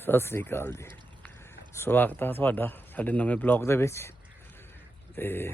ਸਤਿ ਸ੍ਰੀ ਅਕਾਲ ਜੀ। ਸਵਾਗਤ ਆ ਤੁਹਾਡਾ ਸਾਡੇ ਨਵੇਂ ਬਲੌਗ ਦੇ ਵਿੱਚ। ਤੇ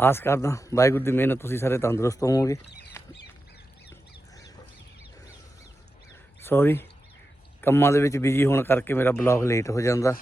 ਆਸ ਕਰਦਾ ਵਾਹਿਗੁਰੂ ਦੀ ਮਿਹਨਤ ਤੁਸੀਂ ਸਾਰੇ ਤੰਦਰੁਸਤ ਹੋਵੋਗੇ। ਸੌਰੀ ਕੰਮਾਂ ਦੇ ਵਿੱਚ ਬਿਜ਼ੀ ਹੋਣ ਕਰਕੇ ਮੇਰਾ ਬਲੌਗ ਲੇਟ ਹੋ ਜਾਂਦਾ।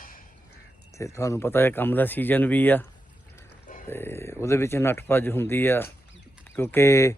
ਤੇ ਤੁਹਾਨੂੰ ਪਤਾ ਹੈ ਕੰਮ ਦਾ ਸੀਜ਼ਨ ਵੀ ਆ। ਤੇ ਉਹਦੇ ਵਿੱਚ ਨੱਠ ਭੱਜ ਹੁੰਦੀ ਆ। ਕਿਉਂਕਿ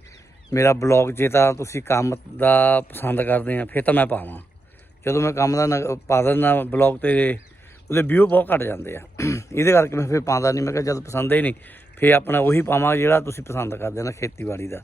ਮੇਰਾ ਬਲੌਗ ਜੇ ਤਾਂ ਤੁਸੀਂ ਕੰਮ ਦਾ ਪਸੰਦ ਕਰਦੇ ਆ, ਫਿਰ ਤਾਂ ਮੈਂ ਪਾਵਾਂ। ਜਦੋਂ ਮੈਂ ਕੰਮ ਦਾ ਨਾ- ਪਾ ਦਿੰਦਾ ਬਲੌਗ ਤੇ, ਉਹਦੇ ਵਿਊ ਬਹੁਤ ਘਟ ਜਾਂਦੇ ਆ। ਇਹਦੇ ਕਰਕੇ ਮੈਂ ਫਿਰ ਪਾਉਂਦਾ ਨਹੀਂ, ਮੈਂ ਕਿਹਾ ਜਦ ਪਸੰਦ ਹੀ ਨਹੀਂ, ਫਿਰ ਆਪਣਾ ਉਹੀ ਪਾਵਾਂ ਜਿਹੜਾ ਤੁਸੀਂ ਪਸੰਦ ਕਰਦੇ ਨਾ ਖੇਤੀਬਾੜੀ ਦਾ।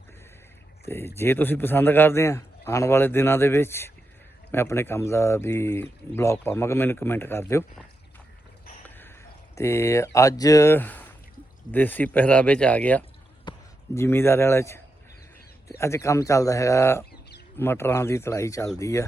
ਤੇ ਜੇ ਤੁਸੀਂ ਪਸੰਦ ਕਰਦੇ ਆ, ਆਉਣ ਵਾਲੇ ਦਿਨਾਂ ਦੇ ਵਿੱਚ ਮੈਂ ਆਪਣੇ ਕੰਮ ਦਾ ਵੀ ਬਲੌਗ ਪਾਵਾਂਗਾ, ਮੈਨੂੰ ਕਮੈਂਟ ਕਰ ਦਿਓ। ਤੇ ਅੱਜ ਦੇਸੀ ਪਹਿਰਾਵੇ ਚ ਆ ਗਿਆ ਜ਼ਿਮੀਦਾਰ ਵਾਲਾ ਚ। ਤੇ ਅੱਜ ਕੰਮ ਚੱਲਦਾ ਹੈਗਾ, ਮਟਰਾਂ ਦੀ ਤੜਾਈ ਚੱਲਦੀ ਆ।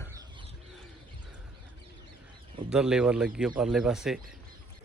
ਉਧਰ ਲੇਬਰ ਲੱਗੀ ਉਹ ਪਰਲੇ ਪਾਸੇ।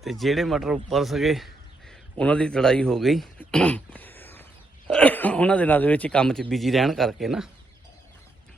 ਤੇ ਜਿਹੜੇ ਮਟਰ ਉੱਪਰ ਸਕੇ ਉਹਨਾਂ ਦੀ ਤੜਾਈ ਹੋ ਗਈ। ਉਹਨਾਂ ਦਿਨਾਂ ਦੇ ਵਿੱਚ ਕੰਮ 'ਚ ਬਿਜ਼ੀ ਰਹਿਣ ਕਰਕੇ ਨਾ।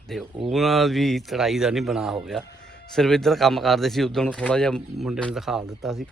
ਤੇ ਉਹਨਾਂ ਵੀ ਤੜਾਈ ਦਾ ਨਹੀਂ ਬਣਾ ਹੋ ਗਿਆ। ਸਿਰਫ ਇੱਧਰ ਕੰਮ ਕਰਦੇ ਸੀ ਉਦੋਂ ਨੂੰ ਥੋੜਾ ਜਿਹਾ ਮੁੰਡੇ ਨੇ ਦਿਖਾਲ ਦਿੱਤਾ ਸੀ।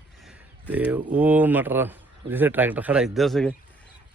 ਤੇ ਉਹ ਮਟਰ, ਜਿੱਥੇ ਟਰੈਕਟਰ ਖੜਾ ਇੱਧਰ ਸੀਗੇ।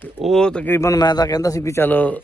ਤੇ ਉਹ ਤਕਰੀਬਨ ਮੈਂ ਤਾਂ ਕਹਿੰਦਾ ਸੀ ਵੀ ਚਲੋ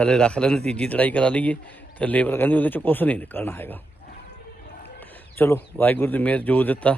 ਹਲੇ ਰੱਖ ਲੈਂਦੇ, ਤੀਜੀ ਤੜਾਈ ਕਰਾ ਲਈਏ। ਤੇ ਲੇਬਰ ਕਹਿੰਦੀ ਉਹਦੇ ਚ ਕੁਝ ਨਹੀਂ ਨਿਕਲਣਾ ਹੈਗਾ। ਚਲੋ, ਵਾਹਿਗੁਰੂ ਦੀ ਮਿਹਰ ਜੋ ਦਿੱਤਾ।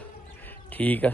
ਠੀਕ ਆ।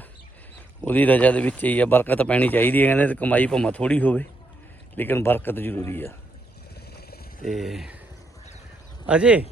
ਉਹਦੀ ਰਜਾ ਦੇ ਵਿੱਚ ਹੀ ਆ, ਬਰਕਤ ਪੈਣੀ ਚਾਹੀਦੀ ਹੈ, ਕਹਿੰਦੇ ਤੇ ਕਮਾਈ ਭਾਵੇਂ ਥੋੜੀ ਹੋਵੇ, ਲੇਕਿਨ ਬਰਕਤ ਜ਼ਰੂਰੀ ਆ। ਤੇ ਅਜੇ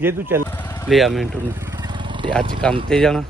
ਜੇ ਤੂੰ ਚੱਲ ਲਿਆ ਮਿੰਟੂ ਨੂੰ, ਤੇ ਅੱਜ ਕੰਮ ਤੇ ਜਾਣਾ।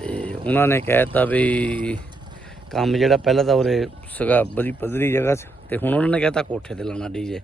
ਤੇ ਉਹਨਾਂ ਨੇ ਕਹਿਤਾ ਵੀ ਕੰਮ ਜਿਹੜਾ ਪਹਿਲਾਂ ਤਾਂ ਉਰੇ ਸਗਾ, ਬੜੀ ਪੱਧਰੀ ਜਗ੍ਹਾ 'ਚ ਤੇ ਹੁਣ ਉਹਨਾਂ ਨੇ ਕਹਿਤਾ ਕੋਠੇ ਤੇ ਲਾਣਾ ਡੀਜੇ।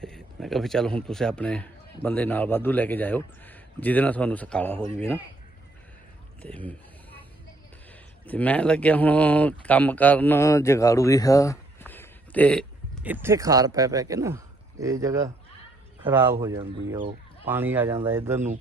ਤੇ ਮੈਂ ਕਿਹਾ ਵੀ ਚੱਲ ਹੁਣ ਤੁਸੀਂ ਆਪਣੇ ਬੰਦੇ ਨਾਲ ਵਾਧੂ ਲੈ ਕੇ ਜਾਇਓ। ਜਿਹਦੇ ਨਾਲ ਤੁਹਾਨੂੰ ਸਕਾਲਾ ਹੋ ਜਵੇ ਨਾ। ਤੇ ਤੇ ਮੈਂ ਲੱਗਿਆ ਹੁਣ ਕੰਮ ਕਰਨ ਜਗਾੜੂ ਰਿਹਾ। ਤੇ ਇੱਥੇ ਖਾਰ ਪੈ ਪੈ ਕੇ ਨਾ, ਇਹ ਜਗ੍ਹਾ ਖਰਾਬ ਹੋ ਜਾਂਦੀ ਆ, ਉਹ ਪਾਣੀ ਆ ਜਾਂਦਾ ਇੱਧਰ ਨੂੰ।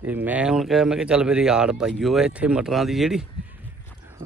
ਤੇ ਮੈਂ ਹੁਣ ਕਿਹਾ, ਮੈਂ ਕਿ ਚੱਲ ਮੇਰੀ ਆੜ ਪਾਈਓ ਇੱਥੇ ਮਟਰਾਂ ਦੀ ਜਿਹੜੀ,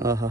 ਆਹਾ।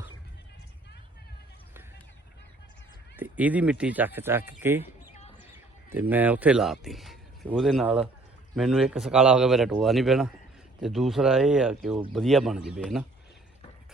ਤੇ ਇਹਦੀ ਮਿੱਟੀ ਚੱਕ ਚੱਕ ਕੇ ਤੇ ਮੈਂ ਉੱਥੇ ਲਾਤੀ। ਤੇ ਉਹਦੇ ਨਾਲ ਮੈਨੂੰ ਇੱਕ ਸਕਾਲਾ ਹੋ ਗਿਆ, ਮੇਰਾ ਟੋਆ ਨਹੀਂ ਪੈਣਾ ਤੇ ਦੂਸਰਾ ਇਹ ਆ ਕਿ ਉਹ ਵਧੀਆ ਬਣ ਜਵੇ ਨਾ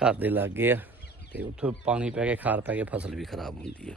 ਘਰ ਦੇ ਲਾਗੇ ਆ, ਤੇ ਉੱਥੇ ਪਾਣੀ ਪੈ ਕੇ, ਖਾਰ ਪੈ ਕੇ ਫਸਲ ਵੀ ਖਰਾਬ ਹੁੰਦੀ ਆ।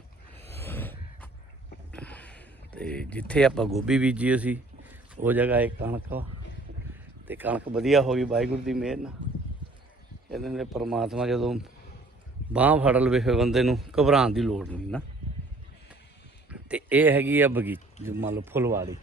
ਤੇ ਜਿੱਥੇ ਆਪਾਂ ਗੋਭੀ ਬੀਜੀ ਸੀ, ਉਹ ਜਗ੍ਹਾ ਇੱਕ ਕਣਕ ਵਾ ਤੇ ਕਣਕ ਵਧੀਆ ਹੋ ਗਈ, ਵਾਹਿਗੁਰੂ ਦੀ ਮਿਹਰ ਨਾਲ। ਕਹਿੰਦੇ ਨੇ ਪ੍ਰਮਾਤਮਾ ਜਦੋਂ ਬਾਹ ਫੜ ਲਵੇ ਫਿਰ ਬੰਦੇ ਨੂੰ ਘਬਰਾਉਣ ਦੀ ਲੋੜ ਨਹੀਂ ਨਾ। ਤੇ ਇਹ ਹੈਗੀ ਆ ਬਗੀਚੀ ਮੰਨ ਲਓ ਫੁੱਲਵਾੜੀ।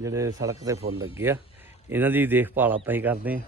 ਜਿਹੜੇ ਸੜਕ ਤੇ ਫੁੱਲ ਲੱਗੇ ਆ, ਇਹਨਾਂ ਦੀ ਦੇਖਭਾਲ ਆਪਾਂ ਹੀ ਕਰਦੇ ਆ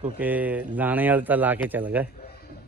ਕਿਉਂਕਿ ਲਾਣੇ ਵਾਲੇ ਤਾਂ ਲਾ ਕੇ ਚੱਲ ਗਏ।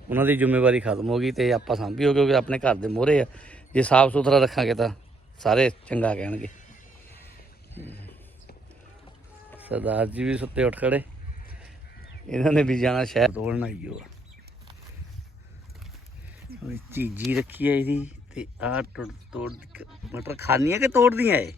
ਉਹਨਾਂ ਦੀ ਜ਼ਿੰਮੇਵਾਰੀ ਖਤਮ ਹੋ ਗਈ ਤੇ ਆਪਾਂ ਸਾਂਭੀ ਹੋ ਕਿਉਂਕਿ ਆਪਣੇ ਘਰ ਦੇ ਮੋਹਰੇ ਆ। ਜੇ ਸਾਫ਼ ਸੁਥਰਾ ਰੱਖਾਂਗੇ ਤਾਂ ਸਾਰੇ ਚੰਗਾ ਕਹਿਣਗੇ। ਸਰਦਾਰ ਜੀ ਵੀ ਸੁੱਤੇ ਉੱਠ ਖੜੇ। ਇਹਨਾਂ ਨੇ ਵੀ ਜਾਣਾ ਸ਼ਹਿਰ। ਤੋੜਨ ਆਈਓ ਉਹ ਚੀਜੀ ਰੱਖੀ ਹੈ ਇਹਦੀ ਤੇ ਆ ਟੁੱਟ ਤੋੜ ਮਟਰ ਖਾਣੀਆਂ ਕਿ ਤੋੜਦੀਆਂ ਏ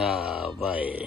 ਆ ਬਾਈ।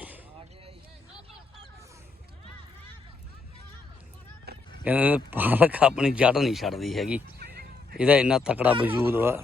ਕਹਿੰਦੇ ਪਾਲਕ ਆਪਣੀ ਜੜ ਨਹੀਂ ਛੱਡਦੀ ਹੈਗੀ। ਇਹਦਾ ਇੰਨਾ ਤਕੜਾ ਵਜੂਦ ਵਾ।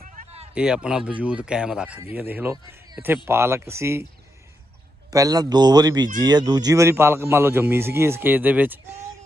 ਇਹ ਆਪਣਾ ਵਜੂਦ ਕਾਇਮ ਰੱਖਦੀ ਹੈ ਦੇਖ ਲਓ। ਇੱਥੇ ਪਾਲਕ ਸੀ। ਪਹਿਲਾਂ ਦੋ ਵਾਰੀ ਬੀਜੀ ਹੈ ਦੂਜੀ ਵਾਰੀ ਪਾਲਕ ਮੰਨ ਲਓ ਜੰਮੀ ਸੀਗੀ ਇਸ ਕੇਸ ਦੇ ਵਿੱਚ।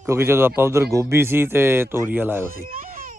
ਕਿਉਂਕਿ ਜਦੋਂ ਆਪਾਂ ਉਧਰ ਗੋਭੀ ਸੀ ਤੇ ਤੋਰੀਆ ਲਾਇਓ ਸੀ।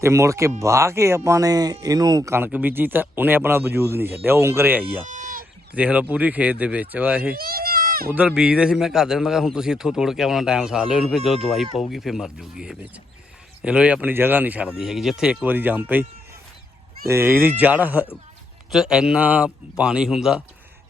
ਤੇ ਮੁੜ ਕੇ ਵਾਹ ਕੇ ਆਪਾਂ ਨੇ ਇਹਨੂੰ ਕਣਕ ਬੀਜੀ ਤਾਂ ਉਹਨੇ ਆਪਣਾ ਵਜੂਦ ਨਹੀਂ ਛੱਡਿਆ, ਉਹ ਉਂਗਰੇ ਆਈ ਆ। ਦੇਖ ਲਓ ਪੂਰੀ ਖੇਤ ਦੇ ਵਿੱਚ ਵਾ ਇਹ। ਉਧਰ ਬੀਜਦੇ ਸੀ, ਮੈਂ ਘਰ ਦੇ ਮੈਂ ਕਿਹਾ ਹੁਣ ਤੁਸੀਂ ਇੱਥੋਂ ਤੋੜ ਕੇ ਆਪਣਾ ਟਾਈਮ ਸਾਲ ਲਿਓ, ਇਹਨੂੰ ਫਿਰ ਜਦੋਂ ਦਵਾਈ ਪਾਊਗੀ ਫਿਰ ਮਰ ਜੂਗੀ ਇਹ ਵਿੱਚ। ਚਲੋ ਇਹ ਆਪਣੀ ਜਗ੍ਹਾ ਨਹੀਂ ਛੱਡਦੀ ਹੈਗੀ, ਜਿੱਥੇ ਇੱਕ ਵਾਰੀ ਜੰਮ ਪਈ। ਤੇ ਇਹਦੀ ਜੜ ਚ ਇੰਨਾ ਪਾਣੀ ਹੁੰਦਾ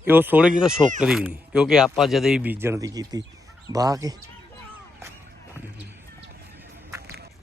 ਕਿ ਉਹ ਥੋੜੀ ਜਿਹੀ ਤਾਂ ਸੁੱਕਦੀ ਨਹੀਂ, ਕਿਉਂਕਿ ਆਪਾਂ ਜਦੇ ਹੀ ਬੀਜਣ ਦੀ ਕੀਤੀ ਬਾਹ ਕੇ।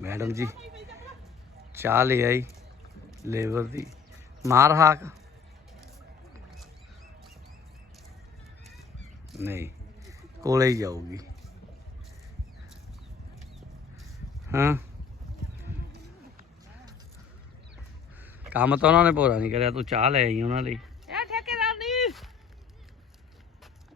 ਮੈਡਮ ਜੀ ਚਾਹ ਲੈ ਆਈ, ਲੇਬਰ ਦੀ। ਮਾਰ ਹਾਕ। ਨਹੀਂ, ਕੋਲੇ ਹੀ ਜਾਊਗੀ। ਹਾਂ। ਕੰਮ ਤਾਂ ਉਹਨਾਂ ਨੇ ਪੂਰਾ ਨਹੀਂ ਕਰਿਆ, ਤੂੰ ਚਾਹ ਲੈ ਆਈ ਉਹਨਾਂ ਲਈ। ਇਹ ਠੇਕੇਦਾਰ ਨਹੀਂ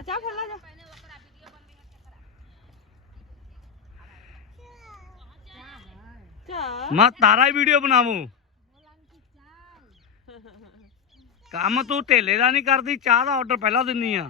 ਅੱਛਾ ਫੜ ਲਾ ਜਾ। মা তারাই ভিডিও বানাবো ਕੰਮ ਤੂੰ ਢੇਲੇ ਦਾ ਨਹੀਂ ਕਰਦੀ ਚਾਹ ਦਾ ਆਰਡਰ ਪਹਿਲਾਂ ਦਿੰਨੀ ਆ।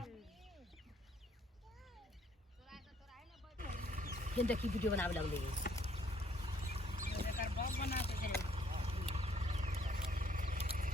ਜਿੰਦਾ ਕੀ ਵੀਡੀਓ ਬਣਾਵ ਲੱਗਦੀ ਹੈ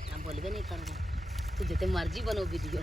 ਨਾ ਬੋਲਵੇ ਨਹੀਂ ਕਰਦਾ ਤੂੰ ਜਿੱਤੇ ਮਰਜ਼ੀ ਬਣੋ ਵੀਡੀਓ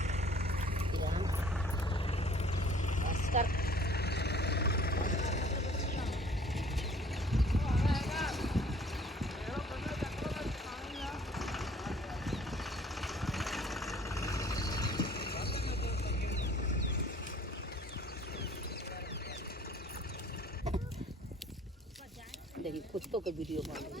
देखिए कुत्तों के वीडियो बन रही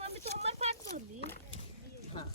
मम्मी तो हमारे साथ बोल रही हाँ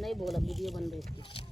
नहीं बोला वीडियो बन रही थी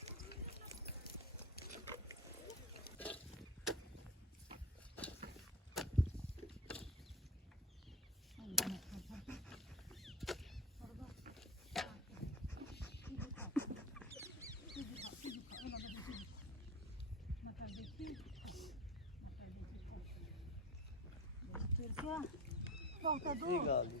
ਠੀਕ ਆ? ਜੀ।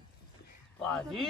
ਭਾਜੀ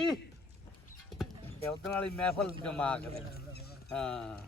ਇਹ ਉਦੋਂ ਵਾਲੀ ਮਹਿਫਲ ਜਮਾ ਕੇ ਹਾਂ।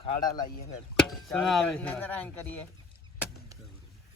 ਖਾੜਾ ਲਾਈਏ ਫਿਰ। ਸੁਣਾ ਵੇ ਸੁਣਾ। ਨਜ਼ਰ ਐਂ ਕਰੀਏ?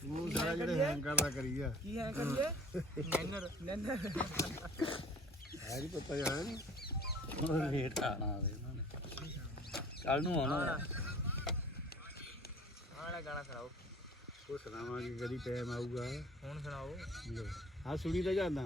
ਉਹ ਸਾਰਾ ਜਿਹੜੇ ਹੈਂਗ ਕਰਦਾ ਕਰੀਆ ਕੀ ਐਂ ਕਰੀਏ? ਨੈਨਰ ਨੈਨਰ। ਹੈ ਨਹੀਂ ਪਤਾ ਯਾਰ। ਉਹ ਰੇਟ ਆਣਾ ਵੇ ਉਹਨਾਂ ਨੇ। ਕੱਲ ਨੂੰ ਆਉਣਾ। ਆੜਾ ਗਾਣਾ ਸੁਣਾਓ ਉਹ ਸੁਣਾਵਾਂਗੇ ਕਦੀ ਟਾਈਮ ਆਊਗਾ। ਹੁਣ ਸੁਣਾਓ। ਹਾਂ ਸੁਣੀ ਤਾਂ ਜਾਂਦਾ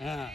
ਹਾਂ।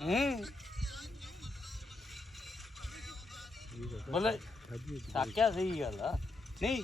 ਹੂੰ? ਮਤਲਬ ਸਾਕਿਆ ਸਹੀ ਗੱਲ ਆ। ਨਹੀਂ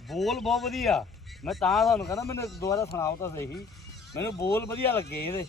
ਬੋਲ ਬਹੁਤ ਵਧੀਆ। ਮੈਂ ਤਾਂ ਤੁਹਾਨੂੰ ਕਹਿੰਦਾ ਮੈਨੂੰ ਦੁਬਾਰਾ ਸੁਣਾਓ ਤਾਂ ਸਹੀ। ਮੈਨੂੰ ਬੋਲ ਵਧੀਆ ਲੱਗੇ ਇਹਦੇ।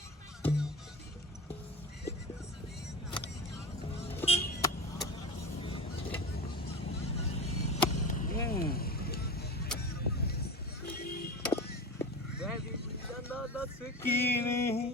ਜਾਂਦਾ ਦੱਸ ਕੀ ਨਹੀਂ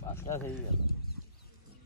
ਸਾਕਿਆ ਸਹੀ ਗੱਲ ਆ।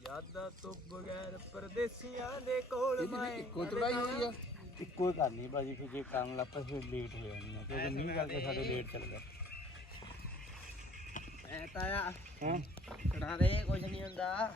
ਯਾਦਾਂ ਤੋਂ ਬਗੈਰ ਪਰਦੇਸੀਆਂ ਦੇ ਕੋਲ ਮੈਂ ਇੱਕੋ ਚੜਾਈ ਹੋਈ ਆ ਇੱਕੋ ਹੀ ਕਰਨੀ ਭਾਜੀ ਫਿਰ ਜੇ ਕੰਮ ਲੱਪੇ ਫਿਰ ਲੇਟ ਹੋ ਜਾਣੀ ਆ ਕਿਉਂਕਿ ਮੀਂਹ ਕਰਕੇ ਸਾਡੇ ਲੇਟ ਚੱਲ ਗਿਆ ਐ ਤਾਇਆ ਹਾਂ ਖੜਾ ਦੇ ਕੁਝ ਨਹੀਂ ਹੁੰਦਾ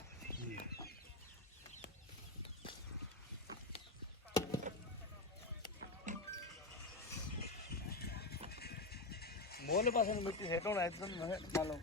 ਮੋਲੇ ਪਾਸੇ ਨੂੰ ਮਿੱਟੀ ਸੇਟ ਹੋਣਾ ਇਦਾਂ ਮੈਂ ਮੰਨ ਲਓ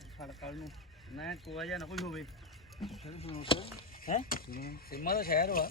ਨੂੰ। ਨਾ ਕੋਆ ਜਾਂ ਨਾ ਕੋਈ ਹੋਵੇ। ਹੈ? ਸਿਮਾ ਦਾ ਸ਼ਹਿਰ ਵਾ।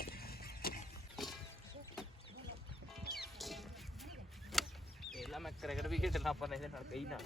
ਪਹਿਲਾਂ ਮੈਂ ਕ੍ਰਿਕਟ ਵੀ ਖੇਡਣਾ ਆਪਾਂ ਨੇ ਇਹਦੇ ਨਾਲ ਕਹੀ ਨਾ।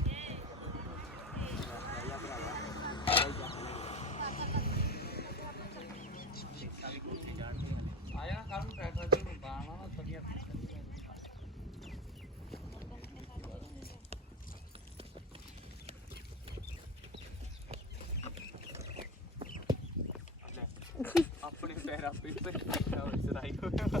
ਆਪਣੇ ਪੈਰ ਆਪੇ ਪਰ ਚੜਾਈ ਹੋਇਆ